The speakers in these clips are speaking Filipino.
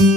Hello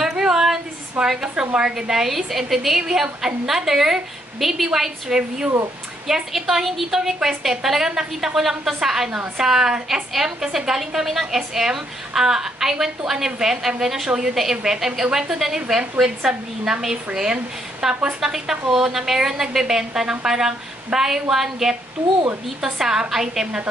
everyone, this is Marga from Marga Diaries and today we have another baby wipes review. Yes, ito hindi to requested. Talagang nakita ko lang to sa ano, sa SM kasi galing kami ng SM. Uh, I went to an event. I'm gonna show you the event. I went to the event with Sabrina, my friend. Tapos nakita ko na meron nagbebenta ng parang buy one get two dito sa item na to.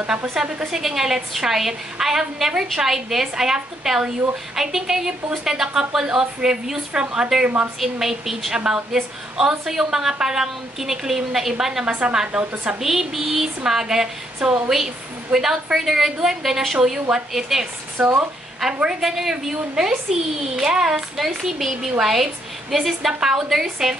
Tapos sabi ko sige nga, let's try it. I have never tried this. I have to tell you, I think I reposted a couple of reviews from other moms in my page about this. Also yung mga parang kiniklaim na iba na masama daw to sa babies, mga ganyan. So, wait, without further ado, I'm gonna show you what it is. So, I'm, we're gonna review Nursey. Yes, Nursey Baby Wipes. This is the powder scent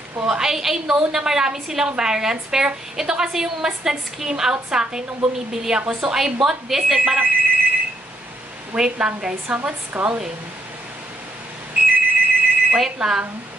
po. I, I know na marami silang variants, pero ito kasi yung mas nag-scream out sa akin nung bumibili ako. So, I bought this. Like, parang... Wait lang, guys. Someone's calling. Wait lang.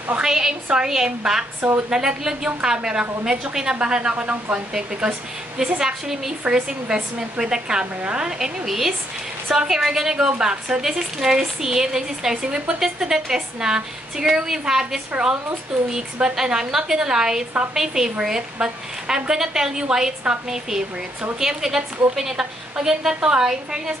Okay, I'm sorry, I'm back. So, nalaglag yung camera ko. Medyo kinabahan ako ng konti because this is actually my first investment with the camera. Anyways, so okay, we're gonna go back. So, this is Nursey. This is Nursey. We put this to the test na. Siguro we've had this for almost two weeks. But, ano, I'm not gonna lie, it's not my favorite. But, I'm gonna tell you why it's not my favorite. So, okay, I'm, let's open it up. Maganda to ah. In fairness,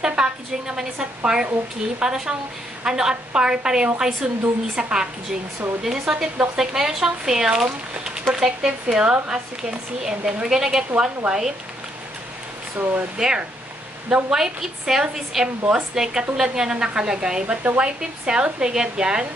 the packaging naman is at par okay. Para siyang, ano, at par pareho kay Sundumi sa packaging. So, this is what it looks like. Meron siyang film, protective film, as you can see. And then, we're gonna get one wipe. So, there. The wipe itself is embossed, like katulad nga na nakalagay. But the wipe itself, like yan.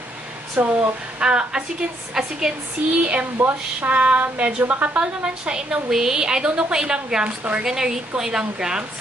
So, uh, as you can as you can see, embossed siya. Medyo makapal naman siya in a way. I don't know kung ilang grams to. We're gonna read kung ilang grams.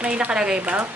May nakalagay ba?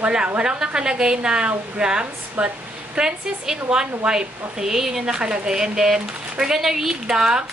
Wala. Walang nakalagay na grams. But, cleanses in one wipe. Okay? Yun yung nakalagay. And then, we're gonna read the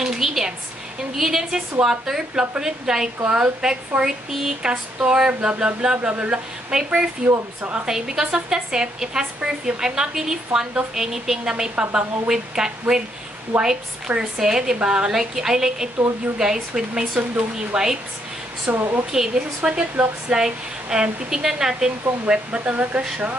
ingredients. Ingredients is water, flopperit glycol, PEG 40, castor, blah, blah, blah, blah, blah, blah. May perfume. So, okay, because of the scent, it has perfume. I'm not really fond of anything na may pabango with, with wipes per se, diba? Like, I like I told you guys with my Sundumi wipes. So, okay, this is what it looks like. And, titingnan natin kung wet ba talaga siya.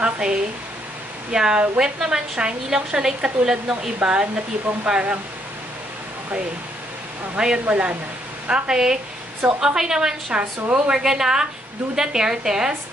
Okay. Yeah, wet naman siya. Hindi lang siya like katulad nung iba na tipong parang okay. Oh, ngayon wala na. Okay. So, okay naman siya. So, we're gonna do the tear test.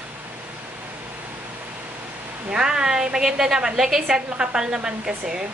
Yan. Maganda naman. Like I said, makapal naman kasi.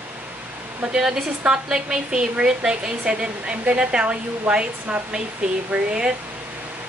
But you know, this is not like my favorite. Like I said, and I'm gonna tell you why it's not my favorite.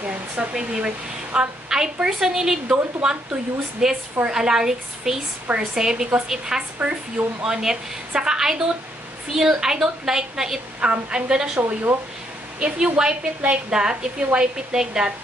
Yan, it's not my favorite. Um, I personally don't want to use this for Alaric's face per se because it has perfume on it. Saka I don't feel, I don't like na it, um, I'm gonna show you. If you wipe it like that, if you wipe it like that,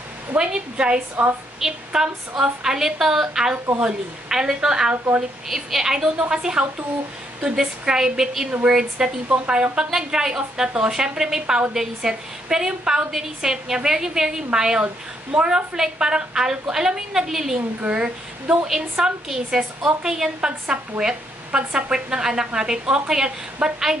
when it dries off, it comes off a little alcoholy. A little alcoholic. If, I don't know kasi how to to describe it in words na tipong parang pag nag-dry off na to, syempre may powdery scent. Pero yung powdery scent niya, very, very mild. More of like parang alcohol. Alam mo yung naglilinger. Though in some cases, okay yan pag sa puwet pagsapwet ng anak natin, okay. But I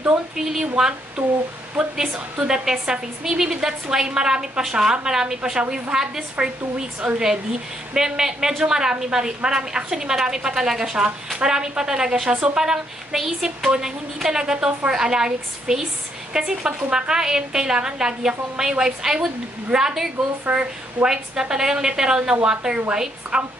don't really want to put this to the test sa face. Maybe that's why marami pa siya. Marami pa siya. We've had this for two weeks already. Me me medyo marami, marami, actually marami pa talaga siya. Marami pa talaga siya. So parang naisip ko na hindi talaga to for Alaric's face. Kasi pag kumakain, kailangan lagi akong may wipes. I would rather go for wipes na talagang literal na water wipes. Ang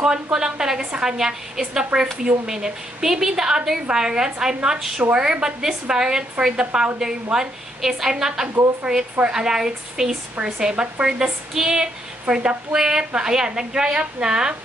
con ko lang talaga sa kanya is the perfume in it. Maybe the other variants, I'm not sure, but this variant for the powder one is I'm not a go for it for Alaric's face per se. But for the skin, for the puwet, ayan, nag-dry up na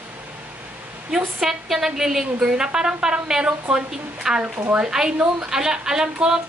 yung scent niya naglilinger na parang parang merong konting alcohol. I know, ala, alam ko,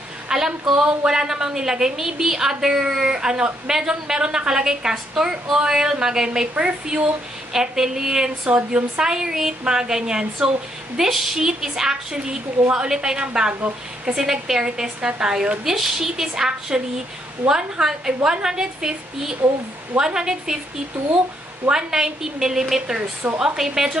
alam ko, wala namang nilagay. Maybe other, ano, medyo meron nakalagay castor oil, mga ganyan, may perfume, ethylene, sodium cyrate, mga ganyan. So, this sheet is actually, kukuha ulit tayo ng bago, kasi nag-tear test na tayo. This sheet is actually 100, 150 of 150 to 190 millimeters. So, okay, medyo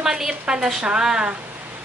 maliit pala siya.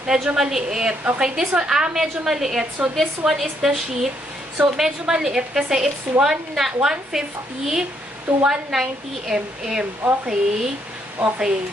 Medyo maliit. Okay, this one, ah, medyo maliit. So, this one is the sheet. So, medyo maliit kasi it's 1, na, 150 to 190 mm. Okay. Okay.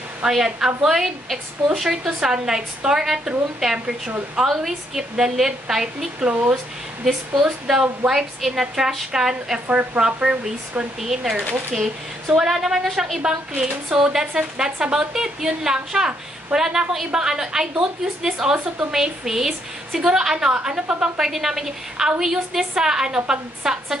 Ayan, avoid exposure to sunlight. Store at room temperature. Always keep the lid tightly closed. Dispose the wipes in a trash can for proper waste container. Okay. So, wala naman na siyang ibang claim. So, that's, a, that's about it. Yun lang siya. Wala na akong ibang ano. I don't use this also to my face. Siguro ano, ano pa bang pwede namin, uh, we use this sa ano, pag sa, sa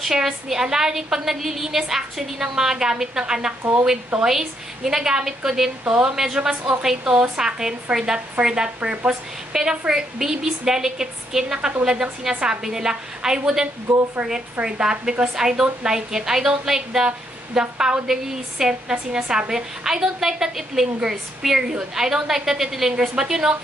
chairs ni Alaric, pag naglilinis actually ng mga gamit ng anak ko with toys, ginagamit ko din to. Medyo mas okay to sa akin for that for that purpose. Pero for baby's delicate skin na katulad ng sinasabi nila, I wouldn't go for it for that because I don't like it. I don't like the the powdery scent na sinasabi. I don't like that it lingers, period. I don't like that it lingers. But you know,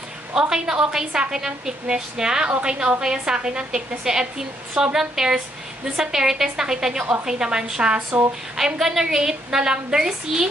okay na okay sa akin ang thickness niya. Okay na okay sa akin ang thickness niya. At sobrang tears, dun sa tear test, nakita niyo okay naman siya. So, I'm gonna rate na lang Dercy.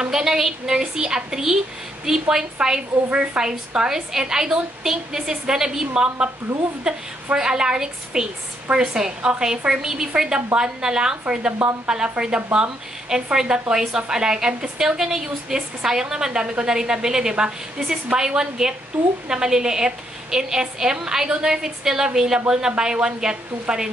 I'm gonna rate Nursey at 3. 3.5 over 5 stars. And I don't think this is gonna be mom-approved for Alaric's face, per se. Okay, for maybe for the bun na lang, for the bum pala, for the bum, and for the toys of Alaric. I'm still gonna use this, sayang naman, dami ko na rin nabili, ba diba? This is buy one, get two na maliliit in SM. I don't know if it's still available na buy one, get two pa rin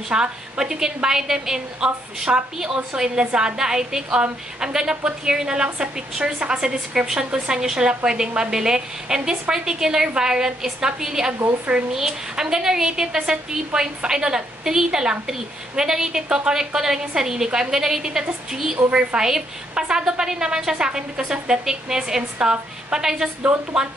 siya. But you can buy them in off Shopee, also in Lazada. I think, um, I'm gonna put here na lang sa picture, saka sa description kung saan nyo sila pwedeng mabili. And this particular variant is not really a go for me. I'm gonna rate it as a 3.5, I don't know, 3 na lang, 3. I'm gonna rate it ko, correct ko na lang yung sarili ko. I'm gonna rate it as 3 over 5. Pasado pa rin naman siya sa akin because of the thickness and stuff. But I just don't want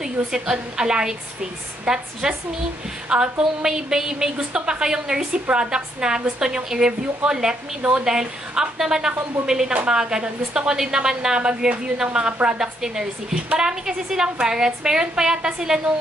to use it on Alaric's face. That's just me. Uh, kung may, may, may gusto pa kayong Nursey products na gusto nyong i-review ko, let me know dahil up naman akong bumili ng mga ganun. Gusto ko din naman na mag-review ng mga products ni Nursey. Marami kasi silang variants. Meron pa yata sila nung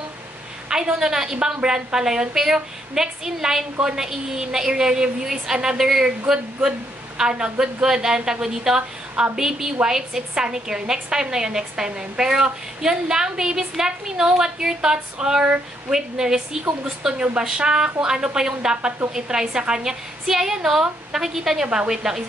I don't know na ibang brand pala yon Pero next in line ko na i na i-review is another good good ano, good good ang tawag dito, uh, baby wipes, it's Sanicare. Next time na yun, next time na yun. Pero, yun lang, babies. Let me know what your thoughts are with Nercy. Kung gusto nyo ba siya, kung ano pa yung dapat kong itry sa kanya. Si, ayan o, oh, nakikita nyo ba? Wait lang, is,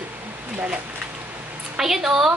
dala. Ayan o, oh,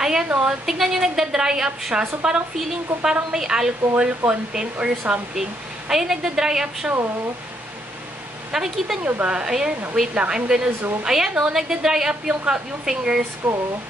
Ayan o, oh, tignan nyo nagda-dry up siya. So, parang feeling ko parang may alcohol content or something. Ayan, nagda-dry up siya o. Oh. Nakikita nyo ba? Ayan oh. wait lang, I'm gonna zoom. Ayan o, nagda-dry up yung, yung fingers ko.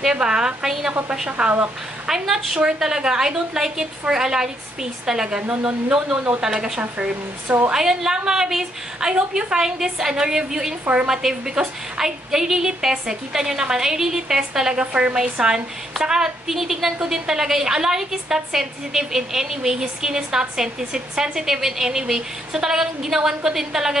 'Di ba? Kanina ko pa siya hawak. I'm not sure talaga. I don't like it for Alaric space talaga. No, no, no, no, no talaga siya for me. So, ayun lang mga base. I hope you find this ano, review informative because I, I really test eh. Kita nyo naman, I really test talaga for my son. Saka, tinitignan ko din talaga. Alaric is not sensitive in any way. His skin is not sensitive in any way. So, talagang ginawan ko din talaga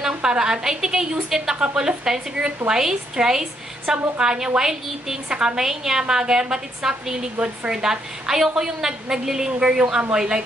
ng paraan. I think I used it a couple of times. Siguro twice, thrice sa mukha niya while eating, sa kamay niya niya, mga ganyan, but it's not really good for that. Ayoko yung nag naglilinger yung amoy, like,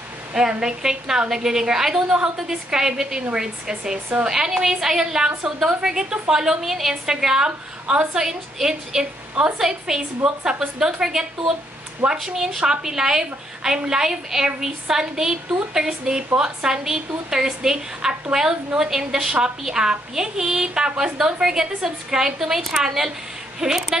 Ayan, like right now, naglilinger. I don't know how to describe it in words kasi. So, anyways, ayun lang. So, don't forget to follow me in Instagram. Also in, in, in also in Facebook. Tapos, don't forget to Watch me in Shopee Live. I'm live every Sunday to Thursday po. Sunday to Thursday at 12 noon in the Shopee app. Yay! Tapos, don't forget to subscribe to my channel. Hit the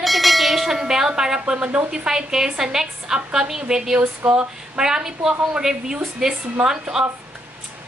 notification bell para po mag-notified kayo sa next upcoming videos ko. Marami po akong reviews this month of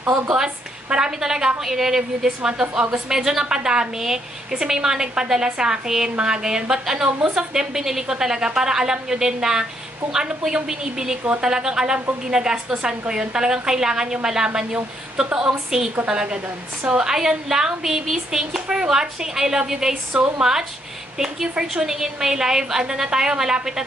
August marami talaga akong i-review this month of August. Medyo napadami kasi may mga nagpadala sa akin, mga ganyan. But ano, most of them binili ko talaga para alam nyo din na kung ano po yung binibili ko, talagang alam kong ginagastosan ko yun. Talagang kailangan nyo malaman yung totoong say ko talaga doon. So, ayun lang, babies. Thank you for watching. I love you guys so much. Thank you for tuning in my live. Ano na tayo, malapit na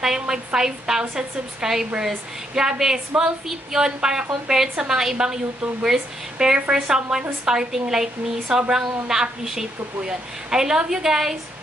tayong mag 5,000 subscribers. Grabe, small feat yon para compared sa mga ibang YouTubers. Pero for someone who's starting like me, sobrang na-appreciate ko po yun. I love you guys!